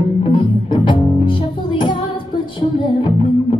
Shuffle the odds, but you'll never win.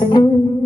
Ooh,